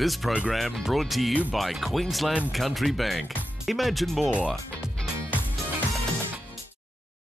This program brought to you by Queensland Country Bank. Imagine more.